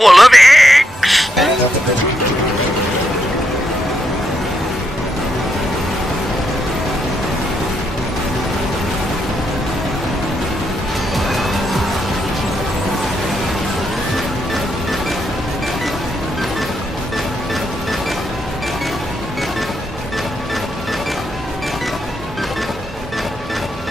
full of eggs.